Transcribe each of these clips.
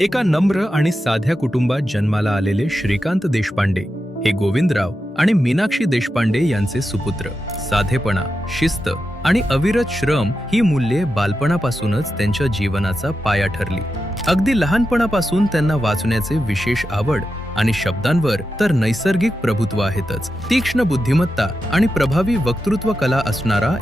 एका नम्र आणि साध्या कुटुंबात जन्माला आलेले श्रीकांत देशपांडे हे गोविंदराव आणि मीनाक्षी देशपांडे यांचे सुपुत्र. साधेपणा शिस्त आणि अविरत श्रम ही मूल्ये बालपणापासूनच त्यांच्या जीवनाचा पाया ठरली. अगदी लहानपणापासून त्यांना वाचण्याचे विशेष आवड आणि शब्दांवर तर नैसर्गिक प्रभुत्व आहेतच. तीक्ष्ण बुद्धिमत्ता आणि प्रभावी वक्तृत्व कला असणारा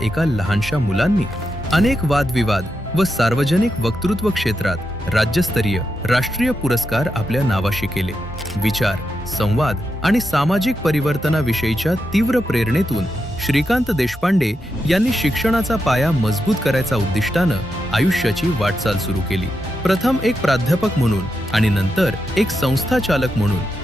एका लहानशा मुलांनी अनेक वादविवाद व सार्वजनिक वक्तृत्व क्षेत्रात राज्यस्तरीय राष्ट्रीय पुरस्कार आपल्या नावाशी केले. विचार संवाद आणि सामाजिक परिवर्तनाविषयीच्या तीव्र प्रेरणेतून श्रीकांत देशपांडे यांनी शिक्षणाचा पाया मजबूत करायचा उद्दिष्टानं आयुष्याची वाटचाल सुरू केली. प्रथम एक प्राध्यापक म्हणून आणि नंतर एक संस्थाचालक म्हणून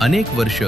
अनेक वर्ष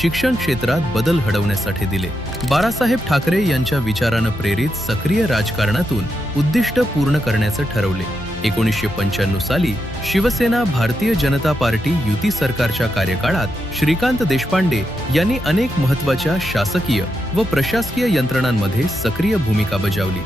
शिक्षण क्षेत्रात बदल घडवण्यासाठी दिले. बाळासाहेब ठाकरे यांच्या विचारानं प्रेरित सक्रिय राजकारणातून उद्दिष्ट पूर्ण करण्याचं ठरवले. एकोणीसशे पंच्याण्णव साली शिवसेना भारतीय जनता पार्टी युती सरकारच्या कार्यकाळात श्रीकांत देशपांडे यांनी अनेक महत्त्वाच्या शासकीय व प्रशासकीय यंत्रणांमध्ये सक्रिय भूमिका बजावली.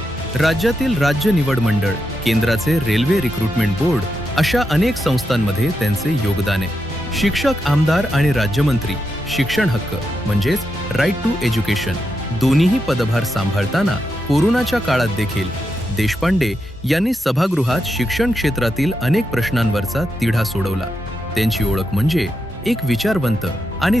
राज्यातील राज्य निवड मंडळ केंद्राचे रेल्वे रिक्रुटमेंट बोर्ड अशा अनेक संस्थांमध्ये त्यांचे योगदान आहे. शिक्षक आमदार आणि राज्यमंत्री शिक्षण हक्क म्हणजेच राईट टू एज्युकेशन दोन्हीही पदभार सांभाळताना कोरोनाच्या काळात देखील देशपांडे यांनी सभागृहात शिक्षण क्षेत्रातील अनेक प्रश्नांवरचा तिढा सोडवला. त्यांची ओळख म्हणजे एक विचारवंत आणि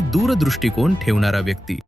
दूरदृष्टिकोन ठेवणारा व्यक्ती.